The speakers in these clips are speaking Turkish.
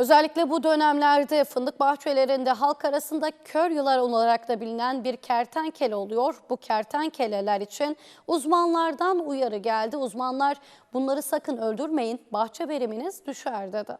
Özellikle bu dönemlerde fındık bahçelerinde halk arasında kör yılan olarak da bilinen bir kertenkele oluyor. Bu kertenkeleler için uzmanlardan uyarı geldi. Uzmanlar bunları sakın öldürmeyin, bahçe veriminiz düşer dedi.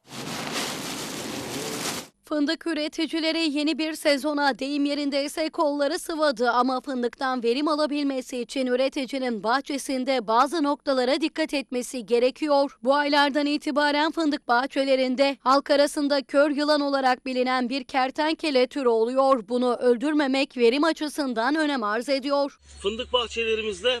Fındık üreticileri yeni bir sezona deyim yerindeyse kolları sıvadı ama fındıktan verim alabilmesi için üreticinin bahçesinde bazı noktalara dikkat etmesi gerekiyor. Bu aylardan itibaren fındık bahçelerinde halk arasında kör yılan olarak bilinen bir kertenkele türü oluyor. Bunu öldürmemek verim açısından önem arz ediyor. Fındık bahçelerimizde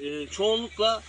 e, çoğunlukla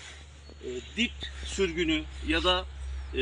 e, dip sürgünü ya da e,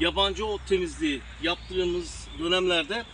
yabancı ot temizliği yaptığımız dönemlerde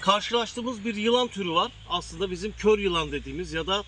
karşılaştığımız bir yılan türü var. Aslında bizim kör yılan dediğimiz ya da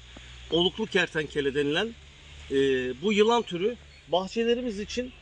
oluklu kertenkele denilen e, bu yılan türü bahçelerimiz için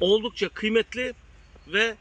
oldukça kıymetli ve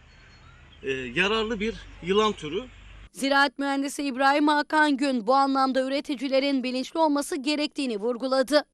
e, yararlı bir yılan türü. Ziraat mühendisi İbrahim Hakan Gün bu anlamda üreticilerin bilinçli olması gerektiğini vurguladı.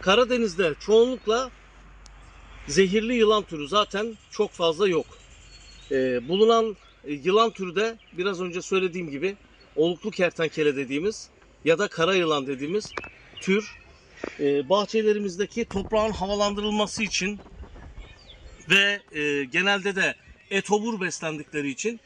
Karadeniz'de çoğunlukla zehirli yılan türü zaten çok fazla yok. Ee, bulunan e, yılan türü de biraz önce söylediğim gibi oluklu kertenkele dediğimiz ya da kara yılan dediğimiz tür. E, bahçelerimizdeki toprağın havalandırılması için ve e, genelde de etobur beslendikleri için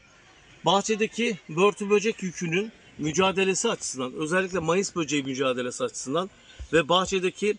bahçedeki börtü böcek yükünün mücadelesi açısından özellikle mayıs böceği mücadelesi açısından ve bahçedeki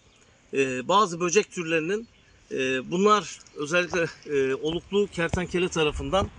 e, bazı böcek türlerinin e, bunlar özellikle e, oluklu kertenkele tarafından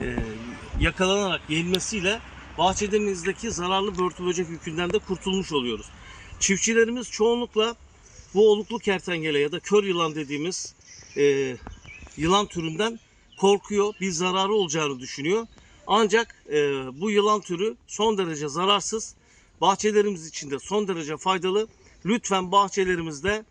e, yakalanarak yenilmesiyle bahçemizdeki zararlı börtü böcek yükünden de kurtulmuş oluyoruz. Çiftçilerimiz çoğunlukla bu oluklu kertenkele ya da kör yılan dediğimiz e, yılan türünden korkuyor, bir zararı olacağını düşünüyor. Ancak e, bu yılan türü son derece zararsız, bahçelerimiz için de son derece faydalı. Lütfen bahçelerimizde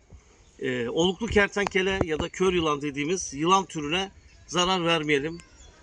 e, oluklu kertenkele ya da kör yılan dediğimiz yılan türüne zarar vermeyelim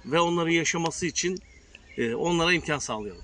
ve onların yaşaması için e, onlara imkan sağlayalım.